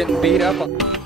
Getting beat up.